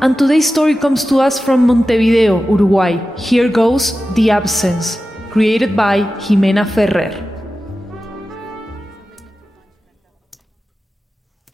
and today's story comes to us from Montevideo, Uruguay. Here goes The Absence, created by Jimena Ferrer.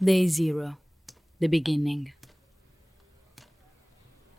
Day zero, the beginning.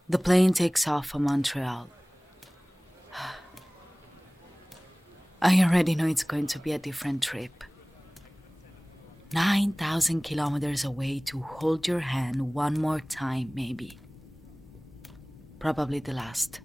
The plane takes off from Montreal. I already know it's going to be a different trip. 9,000 kilometers away to hold your hand one more time, maybe. Probably the last.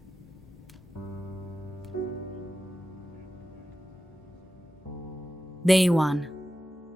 Day 1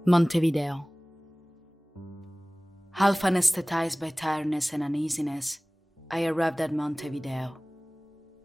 Montevideo. Half anesthetized by tiredness and uneasiness, I arrived at Montevideo.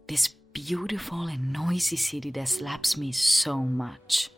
This beautiful and noisy city that slaps me so much.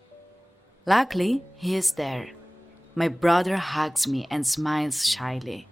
Luckily, he is there. My brother hugs me and smiles shyly.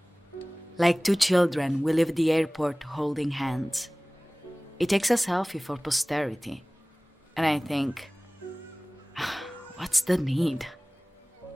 Like two children, we leave the airport holding hands. It takes a selfie for posterity. And I think, what's the need?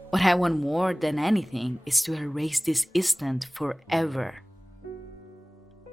What I want more than anything is to erase this instant forever.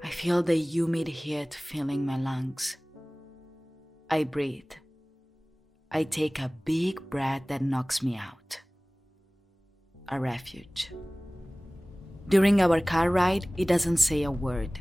I feel the humid heat filling my lungs. I breathe. I take a big breath that knocks me out. A refuge. During our car ride, he doesn't say a word.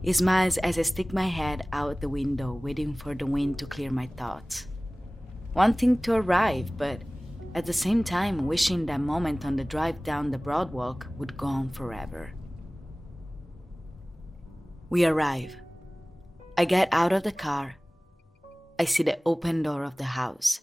He smiles as I stick my head out the window, waiting for the wind to clear my thoughts. Wanting to arrive, but at the same time wishing that moment on the drive down the broadwalk would go on forever. We arrive. I get out of the car I see the open door of the house.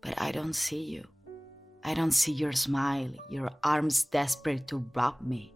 But I don't see you. I don't see your smile, your arms desperate to rob me.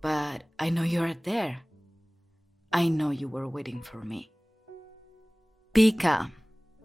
But I know you are there. I know you were waiting for me. Pika,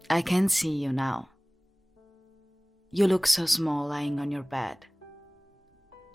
I can see you now. You look so small lying on your bed.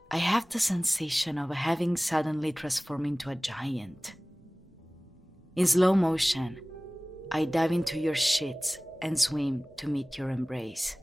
I have the sensation of having suddenly transformed into a giant. In slow motion, I dive into your sheets and swim to meet your embrace.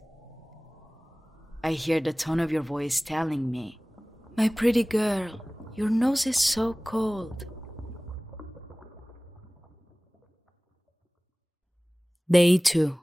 I hear the tone of your voice telling me, My pretty girl, your nose is so cold. Day 2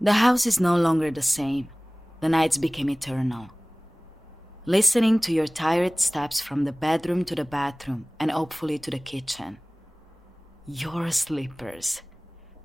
The house is no longer the same. The nights became eternal. Listening to your tired steps from the bedroom to the bathroom and hopefully to the kitchen your slippers.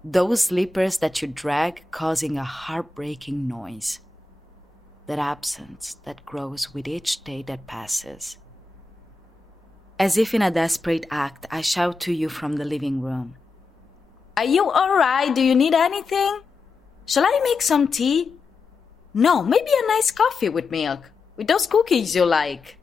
Those slippers that you drag, causing a heartbreaking noise. That absence that grows with each day that passes. As if in a desperate act, I shout to you from the living room Are you alright? Do you need anything? Shall I make some tea? No, maybe a nice coffee with milk, with those cookies you like.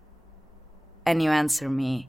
And you answer me,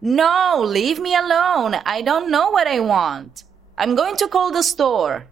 no, leave me alone. I don't know what I want. I'm going to call the store.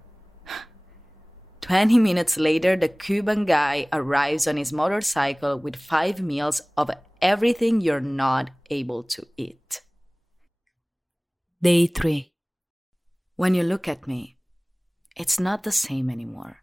20 minutes later, the Cuban guy arrives on his motorcycle with five meals of everything you're not able to eat. Day 3. When you look at me, it's not the same anymore.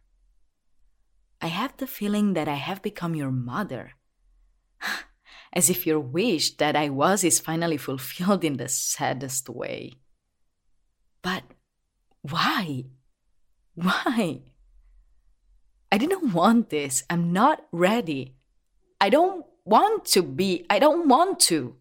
I have the feeling that I have become your mother as if your wish that I was is finally fulfilled in the saddest way. But why? Why? I didn't want this. I'm not ready. I don't want to be. I don't want to.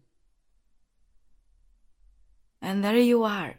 And there you are,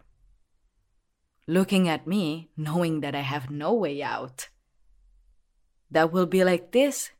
looking at me, knowing that I have no way out. That will be like this,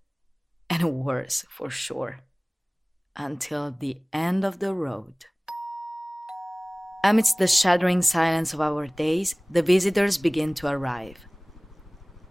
and worse for sure, until the end of the road. Amidst the shuddering silence of our days, the visitors begin to arrive.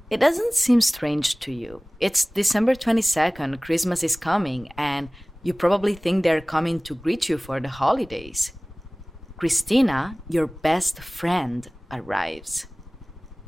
It doesn't seem strange to you. It's December 22nd, Christmas is coming, and you probably think they're coming to greet you for the holidays. Christina, your best friend, arrives.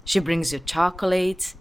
She brings you chocolates.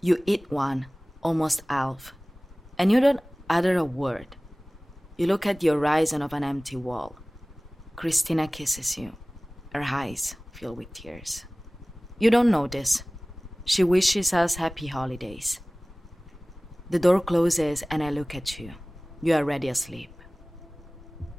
You eat one, almost half, and you don't utter a word. You look at the horizon of an empty wall. Christina kisses you, her eyes fill with tears. You don't notice. She wishes us happy holidays. The door closes and I look at you. You are already asleep.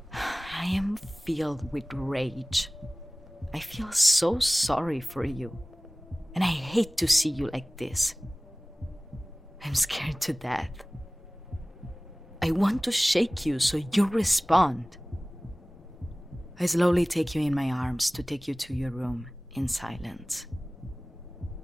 I am filled with rage. I feel so sorry for you. And I hate to see you like this. I'm scared to death. I want to shake you so you respond. I slowly take you in my arms to take you to your room in silence.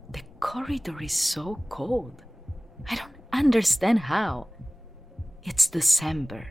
The corridor is so cold. I don't understand how. It's December.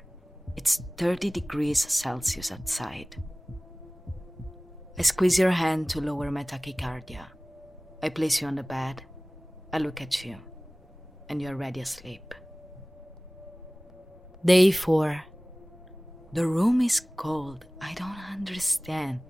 It's 30 degrees Celsius outside. I squeeze your hand to lower my tachycardia. I place you on the bed. I look at you, and you're already asleep. Day 4. The room is cold. I don't understand.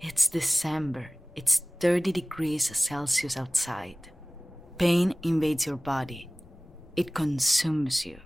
It's December. It's 30 degrees Celsius outside. Pain invades your body. It consumes you.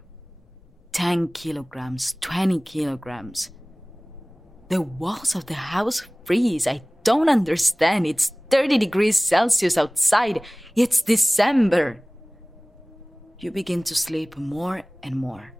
10 kilograms, 20 kilograms. The walls of the house freeze. I don't understand. It's 30 degrees Celsius outside. It's December. You begin to sleep more and more.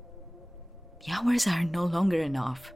The hours are no longer enough.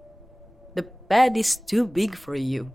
The bed is too big for you.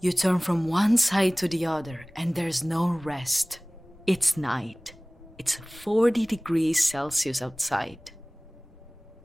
You turn from one side to the other, and there's no rest. It's night. It's 40 degrees Celsius outside.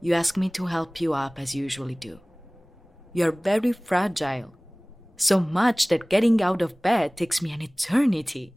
You ask me to help you up as you usually do. You're very fragile, so much that getting out of bed takes me an eternity.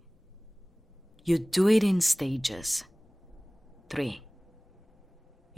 You do it in stages. Three.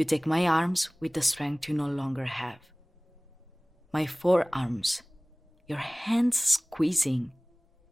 You take my arms with the strength you no longer have. My forearms, your hands squeezing.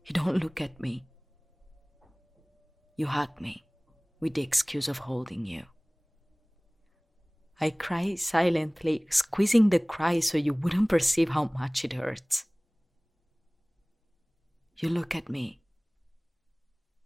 You don't look at me. You hug me with the excuse of holding you. I cry silently, squeezing the cry so you wouldn't perceive how much it hurts. You look at me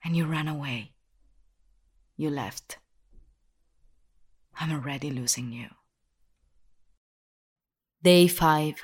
and you run away. You left. I'm already losing you. Day 5.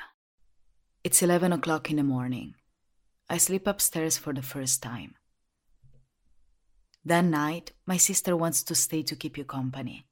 It's 11 o'clock in the morning. I sleep upstairs for the first time. That night, my sister wants to stay to keep you company.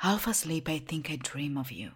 Half asleep, I think I dream of you.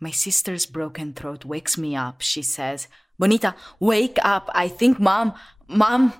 My sister's broken throat wakes me up. She says, Bonita, wake up. I think mom, mom.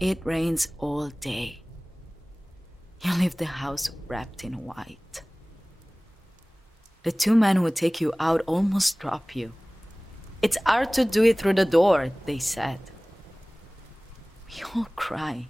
It rains all day. You leave the house wrapped in white. The two men who take you out almost drop you. It's hard to do it through the door, they said. We all cry.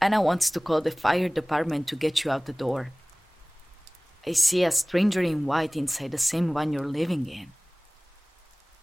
Anna wants to call the fire department to get you out the door. I see a stranger in white inside the same one you're living in.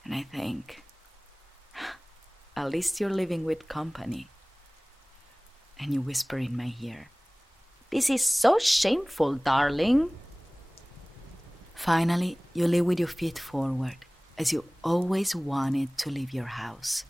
And I think, at least you're living with company. And you whisper in my ear, This is so shameful, darling. Finally, you live with your feet forward, as you always wanted to leave your house.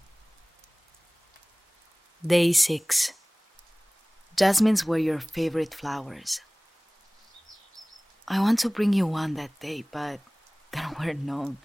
Day 6 Jasmines were your favorite flowers. I want to bring you one that day, but they were known.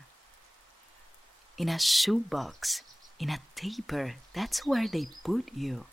In a shoebox, in a taper, that's where they put you.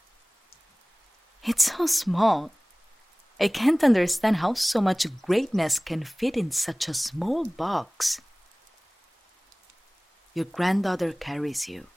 It's so small. I can't understand how so much greatness can fit in such a small box. Your granddaughter carries you.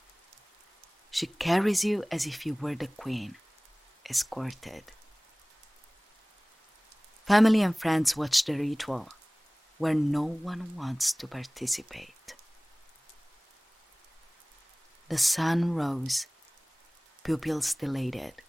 She carries you as if you were the queen escorted. Family and friends watch the ritual where no one wants to participate. The sun rose, pupils dilated.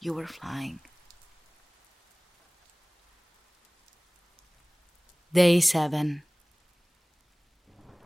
You were flying. Day 7.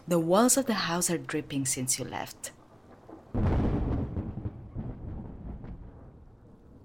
The walls of the house are dripping since you left.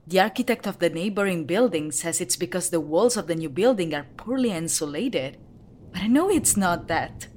The architect of the neighboring building says it's because the walls of the new building are poorly insulated. But I know it's not that.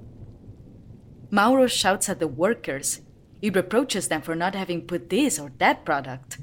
Mauro shouts at the workers. He reproaches them for not having put this or that product.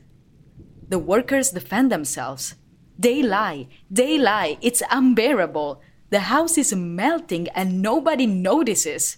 The workers defend themselves. They lie. They lie. It's unbearable. The house is melting and nobody notices.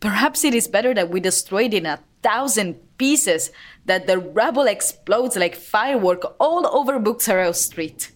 Perhaps it is better that we destroy it in a thousand pieces, that the rubble explodes like firework all over Buxareo Street.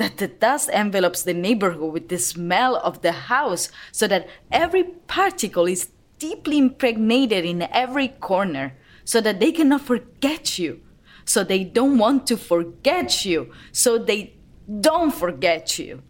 That the dust envelops the neighborhood with the smell of the house so that every particle is deeply impregnated in every corner so that they cannot forget you. So they don't want to forget you. So they don't forget you.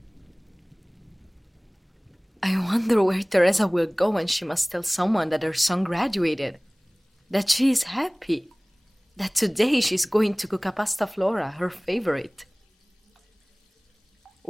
I wonder where Teresa will go when she must tell someone that her son graduated. That she is happy. That today she's going to cook a pasta flora, her favorite.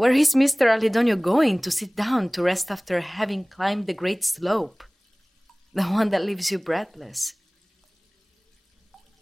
Where is Mr. Alidonio going to sit down to rest after having climbed the great slope? The one that leaves you breathless.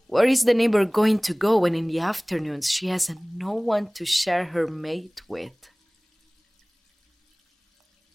Where is the neighbor going to go when in the afternoons she has no one to share her mate with?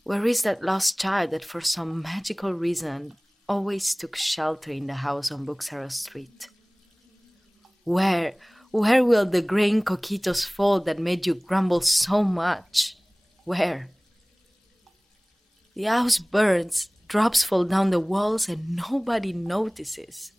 Where is that lost child that for some magical reason always took shelter in the house on Buxareo Street? Where, where will the grain coquitos fall that made you grumble so much? Where? The house burns, drops fall down the walls, and nobody notices.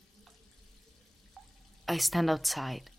I stand outside.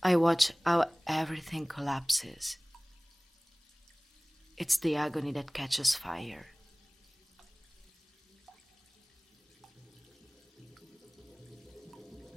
I watch how everything collapses. It's the agony that catches fire.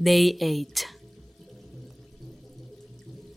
Day 8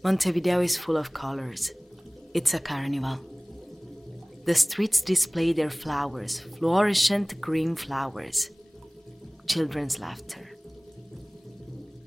Montevideo is full of colors. It's a carnival. The streets display their flowers, fluorescent green flowers. Children's laughter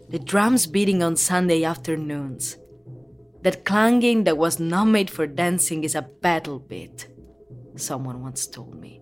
the drums beating on Sunday afternoons. That clanging that was not made for dancing is a battle beat, someone once told me.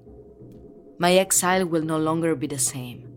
My exile will no longer be the same.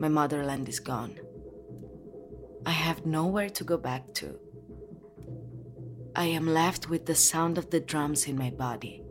My motherland is gone. I have nowhere to go back to. I am left with the sound of the drums in my body.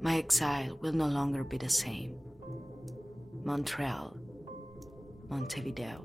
My exile will no longer be the same. Montreal, Montevideo.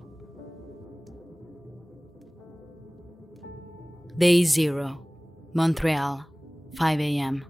Day 0, Montreal, 5 a.m.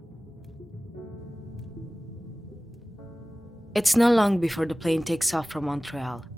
It's not long before the plane takes off from Montreal.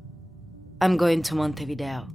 I'm going to Montevideo.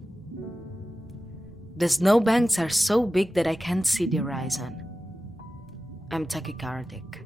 The snowbanks are so big that I can't see the horizon. I'm tachycardic.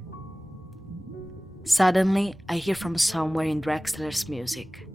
Suddenly, I hear from somewhere in Drexler's music.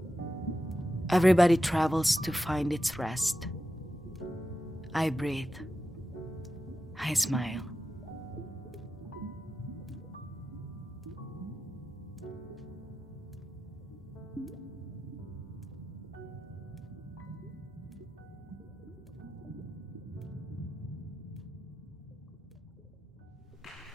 Everybody travels to find its rest. I breathe. I smile.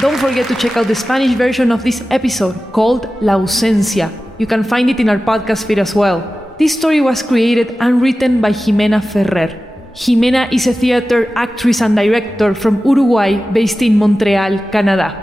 Don't forget to check out the Spanish version of this episode called La Ausencia. You can find it in our podcast feed as well. This story was created and written by Jimena Ferrer. Jimena is a theater actress and director from Uruguay based in Montreal, Canada.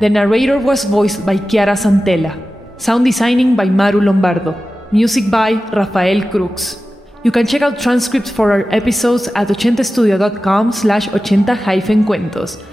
The narrator was voiced by Chiara Santella. Sound designing by Maru Lombardo. Music by Rafael Crux. You can check out transcripts for our episodes at 80studio.com slash 80-cuentos.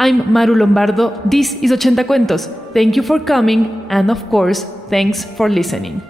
I'm Maru Lombardo. This is 80 Cuentos. Thank you for coming, and of course, thanks for listening.